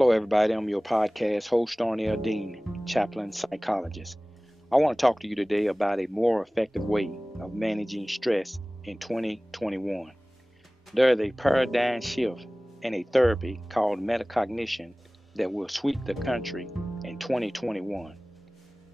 Hello, everybody. I'm your podcast host, Darnell Dean, chaplain psychologist. I want to talk to you today about a more effective way of managing stress in 2021. There is a paradigm shift in a therapy called metacognition that will sweep the country in 2021.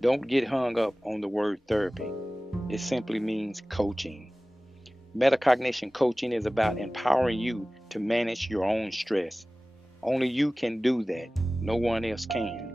Don't get hung up on the word therapy, it simply means coaching. Metacognition coaching is about empowering you to manage your own stress. Only you can do that, no one else can.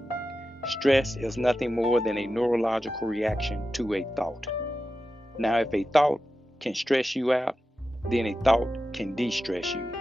Stress is nothing more than a neurological reaction to a thought. Now, if a thought can stress you out, then a thought can de stress you.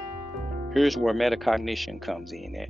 Here's where metacognition comes in at.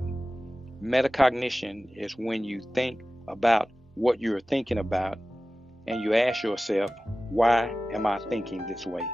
Metacognition is when you think about what you're thinking about and you ask yourself, why am I thinking this way?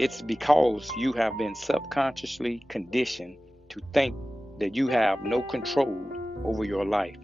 It's because you have been subconsciously conditioned to think that you have no control over your life.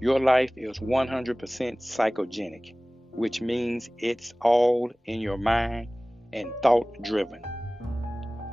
Your life is 100% psychogenic, which means it's all in your mind and thought driven.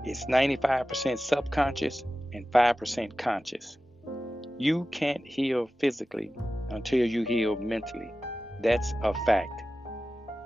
It's 95% subconscious and 5% conscious. You can't heal physically until you heal mentally. That's a fact.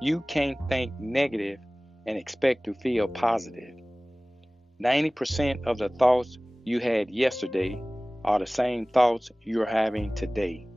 You can't think negative and expect to feel positive. 90% of the thoughts you had yesterday are the same thoughts you're having today.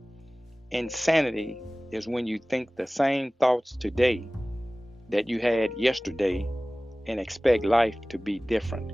Insanity is when you think the same thoughts today that you had yesterday and expect life to be different.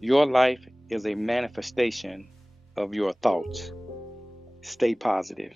Your life is a manifestation of your thoughts. Stay positive.